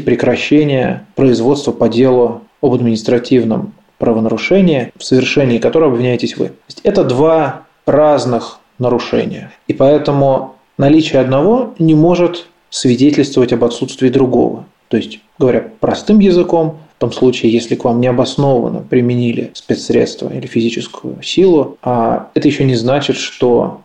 прекращения производства по делу об административном правонарушении, в совершении которого обвиняетесь вы. Это два разных нарушения. И поэтому наличие одного не может свидетельствовать об отсутствии другого. То есть, говоря простым языком, в том случае, если к вам необоснованно применили спецсредства или физическую силу, а это еще не значит, что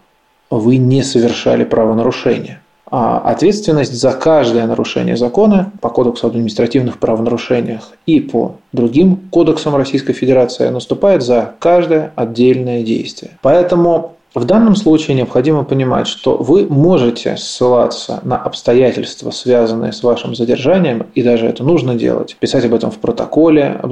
вы не совершали правонарушение. А ответственность за каждое нарушение закона по Кодексу административных правонарушениях и по другим кодексам Российской Федерации наступает за каждое отдельное действие. Поэтому в данном случае необходимо понимать, что вы можете ссылаться на обстоятельства, связанные с вашим задержанием, и даже это нужно делать, писать об этом в протоколе об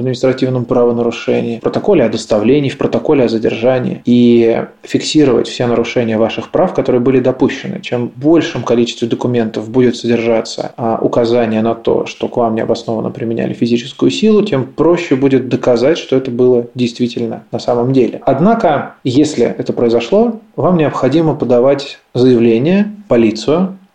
административном правонарушении, в протоколе о доставлении, в протоколе о задержании, и фиксировать все нарушения ваших прав, которые были допущены. Чем большем количестве документов будет содержаться а, указание на то, что к вам необоснованно применяли физическую силу, тем проще будет доказать, что это было действительно на самом деле. Однако, если это произошло, вам необходимо подавать заявление в полицию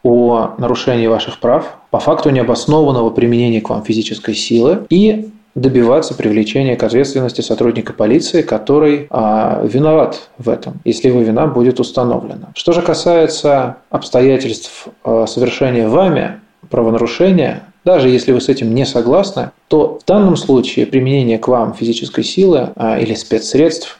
о нарушении ваших прав по факту необоснованного применения к вам физической силы и добиваться привлечения к ответственности сотрудника полиции, который а, виноват в этом, если его вина будет установлена. Что же касается обстоятельств а, совершения вами правонарушения, даже если вы с этим не согласны, то в данном случае применение к вам физической силы а, или спецсредств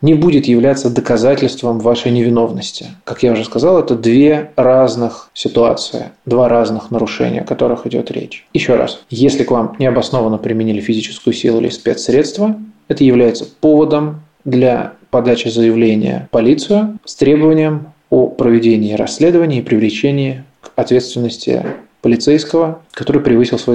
не будет являться доказательством вашей невиновности. Как я уже сказал, это две разных ситуации, два разных нарушения, о которых идет речь. Еще раз, если к вам необоснованно применили физическую силу или спецсредства, это является поводом для подачи заявления в полицию с требованием о проведении расследования и привлечении к ответственности полицейского, который превысил свои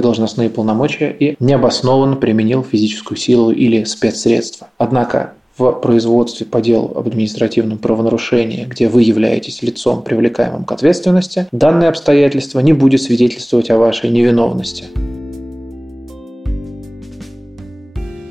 должностные полномочия и необоснованно применил физическую силу или спецсредства. Однако в производстве по делу об административном правонарушении, где вы являетесь лицом, привлекаемым к ответственности, данное обстоятельство не будет свидетельствовать о вашей невиновности.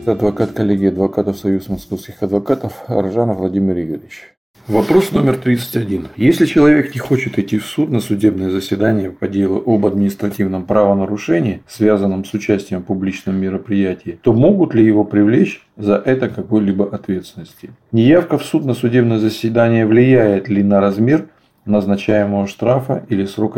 Адвокат коллегии адвокатов Союз московских адвокатов Аржанов Владимир Юрьевич. Вопрос номер 31. Если человек не хочет идти в суд на судебное заседание по делу об административном правонарушении, связанном с участием в публичном мероприятии, то могут ли его привлечь за это какой-либо ответственности? Неявка в суд на судебное заседание влияет ли на размер назначаемого штрафа или срок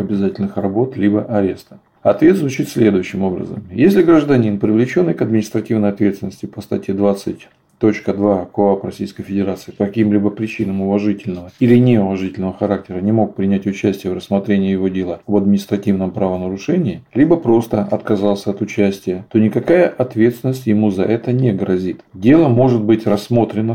обязательных работ, либо ареста? Ответ звучит следующим образом. Если гражданин, привлеченный к административной ответственности по статье 20 Точка 2. КоАП Российской Федерации по каким-либо причинам уважительного или неуважительного характера не мог принять участие в рассмотрении его дела в административном правонарушении, либо просто отказался от участия, то никакая ответственность ему за это не грозит. Дело может быть рассмотрено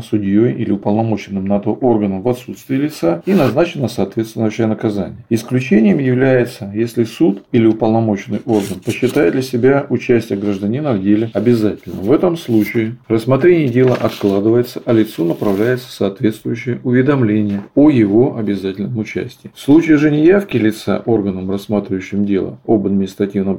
судьей или уполномоченным на то органом в отсутствие лица и назначено соответствующее наказание. Исключением является, если суд или уполномоченный орган посчитает для себя участие гражданина в деле обязательным. В этом случае рассмотрение дела откладывается, а лицу направляется соответствующее уведомление о его обязательном участии. В случае же неявки лица органом, рассматривающим дело об административном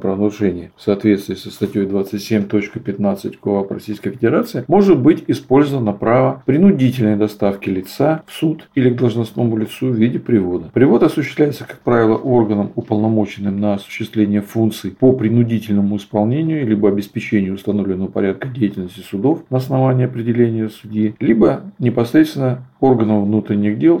правонарушении в соответствии со статьей 27.15 КоАП Российской Федерации, может быть использовано право принудительной доставки лица в суд или к должностному лицу в виде привода. Привод осуществляется, как правило, органом, уполномоченным на осуществление функций по принудительному исполнению либо обеспечению установленного порядка деятельности судов на основании определения судьи, либо непосредственно органов внутренних дел,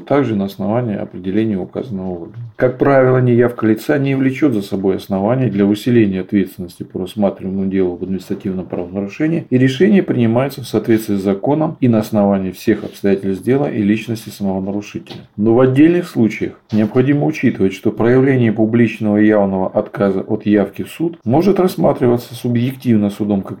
также на основании определения указанного органа. Как правило, неявка лица не влечет за собой оснований для усиления ответственности по рассматриваемому делу в административном правонарушении, и решение принимается в соответствии с законом и на основании всех обстоятельств дела и личности самого нарушителя. Но в отдельных случаях необходимо учитывать, что проявление публичного и явного отказа от явки в суд может рассматриваться субъективно судом как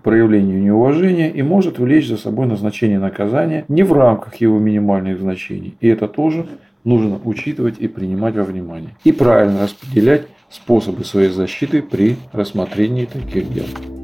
проявление неуважения и может влечь за собой назначение наказания не в рамках его минимальных значений. И это тоже нужно учитывать и принимать во внимание. И правильно распределять способы своей защиты при рассмотрении таких дел.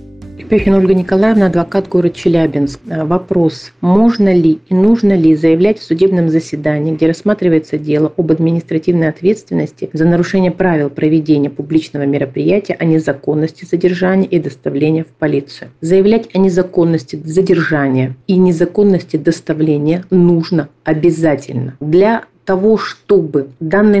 Пехина Ольга Николаевна, адвокат город Челябинск. Э, вопрос. Можно ли и нужно ли заявлять в судебном заседании, где рассматривается дело об административной ответственности за нарушение правил проведения публичного мероприятия о незаконности задержания и доставления в полицию? Заявлять о незаконности задержания и незаконности доставления нужно обязательно. Для того, чтобы данная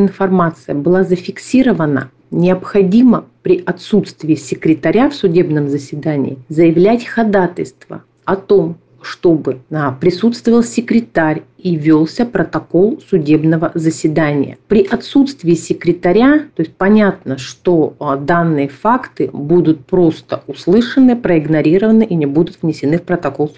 информация была зафиксирована, необходимо при отсутствии секретаря в судебном заседании заявлять ходатайство о том, чтобы присутствовал секретарь и велся протокол судебного заседания. При отсутствии секретаря, то есть понятно, что а, данные факты будут просто услышаны, проигнорированы и не будут внесены в протокол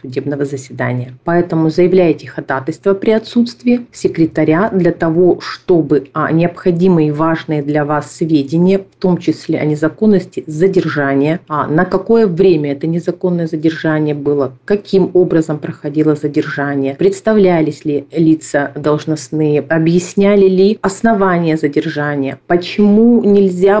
судебного заседания. Поэтому заявляйте ходатайство при отсутствии секретаря для того, чтобы а, необходимые и важные для вас сведения, в том числе о незаконности задержания, а, на какое время это незаконное задержание было, каким образом проходило задержание, представлялись ли ли лица должностные, объясняли ли основания задержания, почему нельзя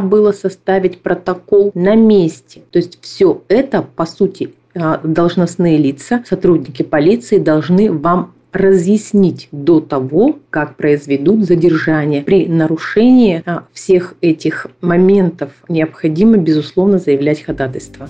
было составить протокол на месте. То есть все это, по сути, а, должностные лица, сотрудники полиции должны вам разъяснить до того, как произведут задержание. При нарушении а, всех этих моментов необходимо, безусловно, заявлять ходатайство.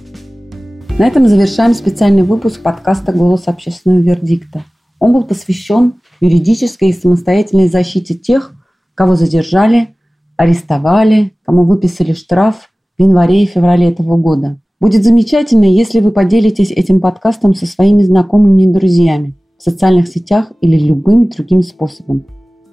На этом завершаем специальный выпуск подкаста «Голос общественного вердикта». Он был посвящен юридической и самостоятельной защите тех, кого задержали, арестовали, кому выписали штраф в январе и феврале этого года. Будет замечательно, если вы поделитесь этим подкастом со своими знакомыми и друзьями в социальных сетях или любым другим способом.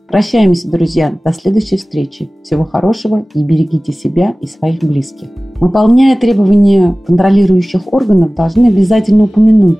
Прощаемся, друзья, до следующей встречи. Всего хорошего и берегите себя и своих близких. Выполняя требования контролирующих органов, должны обязательно упомянуть,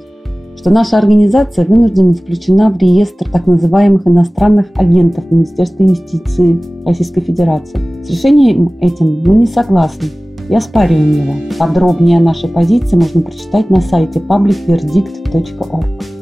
что наша организация вынуждена включена в реестр так называемых иностранных агентов Министерства юстиции Российской Федерации. С решением этим мы не согласны и оспариваем его. Подробнее о нашей позиции можно прочитать на сайте publicverdict.org.